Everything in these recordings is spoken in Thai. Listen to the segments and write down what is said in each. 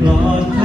blood.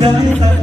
Dance.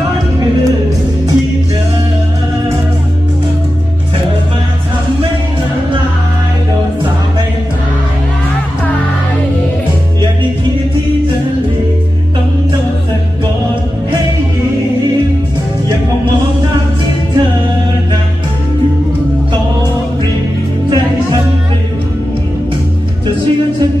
The?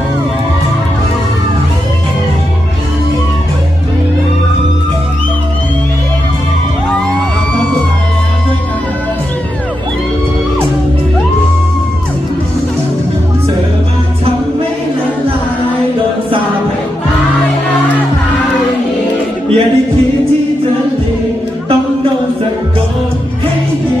อย่าได้คิดที่จะเลีกต้องโดนสะกดให้ดี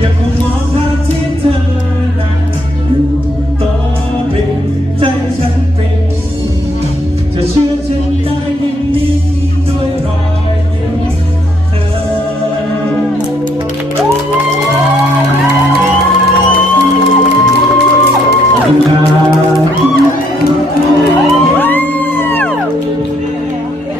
อย่าพู